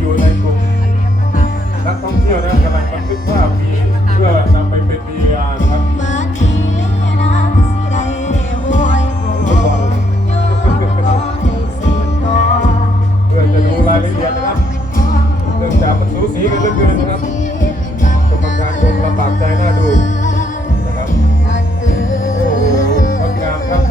อยู่ในกลุ่มนักท่องเที่ยวนะกำลังบันทึกภาพมีเพื่อนำไปเป็นวีอานครับเพื่อจะดูรายละเอียดนะครับเนื่องจากมันสูสีกันเหลือเกิน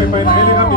ไปไปไหนเลยครับ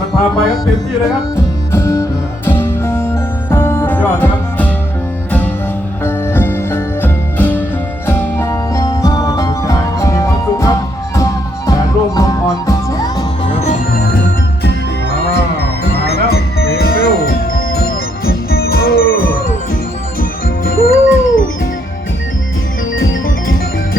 มันพาไปครับเต็มที่เลยครับยอดครับ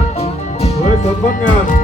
hát với Tuấn Bất Ngàn.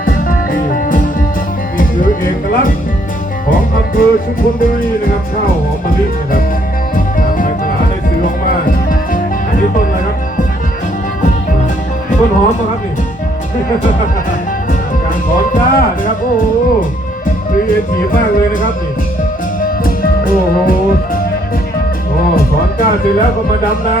โอ้ถอนจ้าเสร็จแล้วก็มาดำนา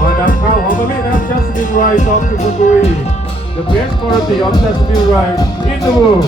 มาดามข้าวหอมมะลินครับ Jasmine rice of Chukuturi the best quality of Jasmine rice in the world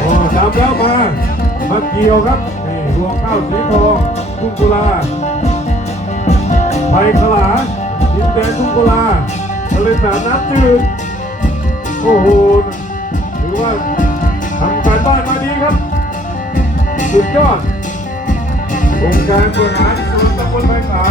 โอ้ดำแล้วมามาเกี่ยวครับนี่รวงข้าวสีทองทุ่งกุลาไผ่ขลาดินแดนทุ่งกุลาทะเลสาบน้ำจืดโอ้โหถือว่าทำการบ้านมาดีครับ สุดยอด องค์การบริหารส่วนตำบลไผ่ขา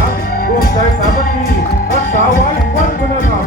ร่วมใจสามัคคีรักษาไว้วันธรรม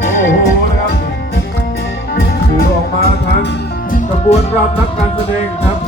โอ้โหนะครับสื่อออกมาทางกระบวนรำนักการแสดงครับ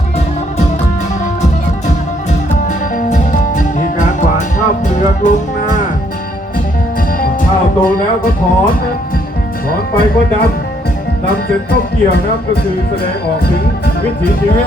มีการหวานข้าวเปลือกลงหน้าข้าวโตแล้วก็ถอนนะถอนไปก็ดำ ดำเสร็จก็เกี่ยวนะครับก็คือแสดงออกถึงวิถีชีวิต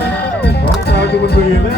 ของชาวจุบุรีและ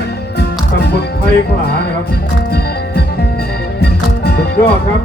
ตำบลไทยขลานะครับสุดยอดครับ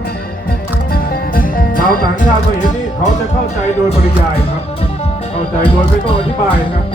ชาวต่างชาติมาเห็นนี่เขาจะเข้าใจโดยปริยายครับ เข้าใจโดยไม่ต้องอธิบายนะครับ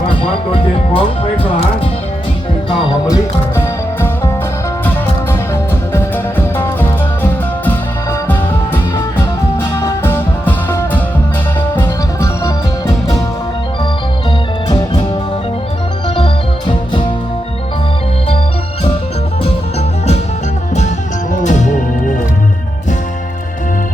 ว่าความโดดเด่นของไทยขลาคือข้าวหอมมะลิ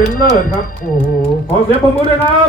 เป็นเลิศครับ โอ้โห ขอเสียงปรบมือด้วยครับ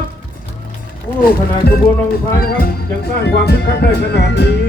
โอ้ขนาดกระบวนการสุดท้ายนะครับ ยังสร้างความคึกคักได้ขนาดนี้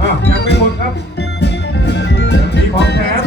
อะยังไม่หมดครับยังมีของแถม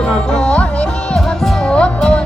ดยอดใจผู้นำคขรับอให้มีความสุขล้น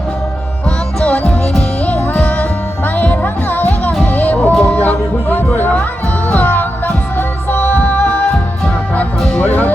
ความจนให้หนีห่างไปทางไหนก็ให้โอ้กองยาวมีผู้หญิงด้วยครับดอกสุนทรหน้าตาสวยครับ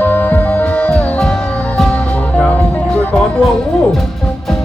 กองยาวมีผู้หญิงด้วยต่อตัวโอ้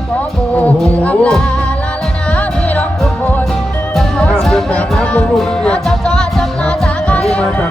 ขอโบกอำลาลาแล้วนะพี่น้องทุกคนจะเข้าใจจะจอดจำนาจากไกลการเป็น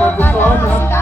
บ้านการ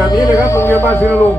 แบบนี้เลยครับโรงเรียนบ้านศิลลง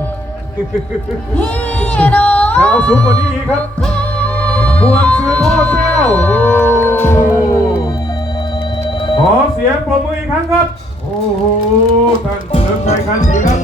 พี่น้องจะเอาสูงกว่านี้อีกครับบวงซื้อโอเซลโอ้ขอเสียงปรบมืออีกครั้งครับ โอ้โหท่านเฉลิมชัยคันศรีครับ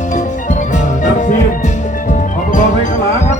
เอ่อนำทีมอบตไทยขลาครับ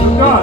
สุดยอด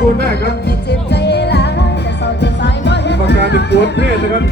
ได้ยังกับกระบวนแรกครับประกาศเป็นปวดเพศนะครับ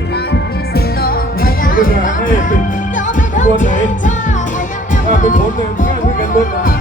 เพื่อให้เป็นกระบวนไหนถ้าเป็นผมเนี่ยง่ายที่กันเบิดนะให้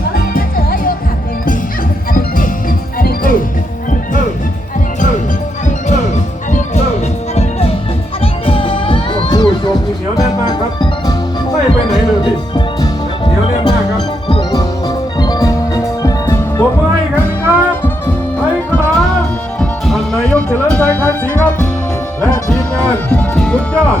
อด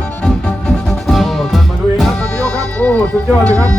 โอ้ท่านมาดูเองครับท่านนายกครับ โอ้สุดยอดเลยครับ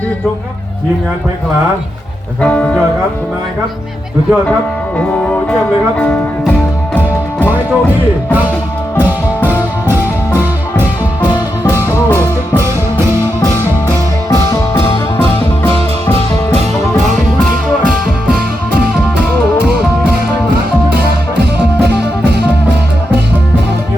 ชื่นชมครับ ทีมงานไฟขลานะครับ สุดยอดครับคุณนายครับ สุดยอดครับ โอ้โห เยี่ยมเลยครับขอให้โชคดีครับ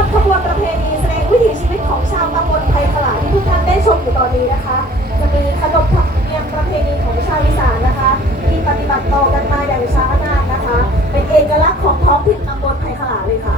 รับขบวนประเพณีแสดงวิถีชีวิตของชาวตำบลไทยขลาที่ทุกท่านได้ชมอยู่ตอนนี้นะคะ จะมีขนบธรรมเนียมประเพณีของชาวอีสานนะคะ ที่ปฏิบัติต่อกันมาอย่างช้านานนะคะ เป็นเอกลักษณ์ของท้องถิ่นตำบลไทยขลาเลยค่ะ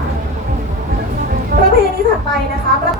ประเพณีถัดไปนะคะประ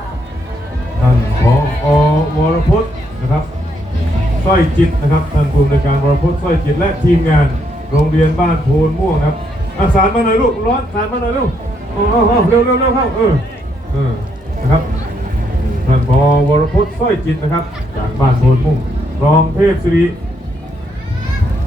ท่านผอวรพจน์นะครับสร้อยจิตนะครับท่านผู้อำนวยการวรพจน์สร้อยจิตและทีมงาน โรงเรียนบ้านโพนม่วงครับอาสารมาหน่อยลูกร้อนสารมาหน่อยลูก เอาเอาเร็วเร็วเร็วเข้าเออเออนะครับท่านพอวรพจน์สร้อยจิตนะครับ จากบ้านโพนมุ่งรองเทพศิริ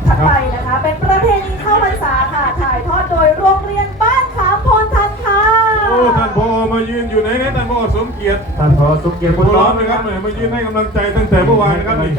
ถัดไปนะคะ เป็นประเพณีเข้าพรรษาค่ะ ถ่ายทอดโดยโรงเรียนบ้านขามโพล โอ้ท่านผอมายืนอยู่ไหนเนี่ยท่านผอสมเกียรติท่านพอสุขเกียรติบุบุญญร้ร้ออนนนะนะคครัรับบแหมมายืนให้กำลังใจตั้งแต่เมื่อวานนะครับนี่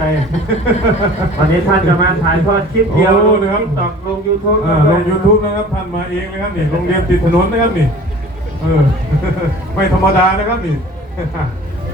วันนี้ท่านจะมาถ่ายทอดคลิปเดียวโอ้นะครับตอกลงยูทูบอ่าลง YouTube นะครับท่านมาเองนะครับนี่โรงเรียนติดถนนนะครับนี่เออไม่ธรรมดานะครับนี่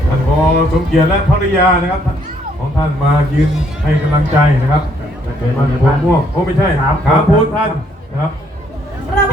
ท่านพอสมเกียรติและภริยานะครับ ของท่านมายืนให้กำลังใจนะครับมันพวงม่วงโอ้ไม่ใช่ขาโพนท่านนะครับประเพ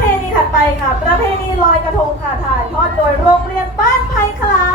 ณีถัด ไปค่ะ ประเพณีลอยกระทงค่ะถ่ายทอดโดยโรงเรียนบ้านไผ่ขลา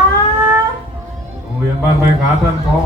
โรงเรียนบ้านไม้ขาท่านพอ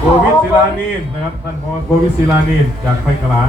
โกวิทศิลานีนนะครับท่านพอโกวิทศิลานีนจากไผ่กลา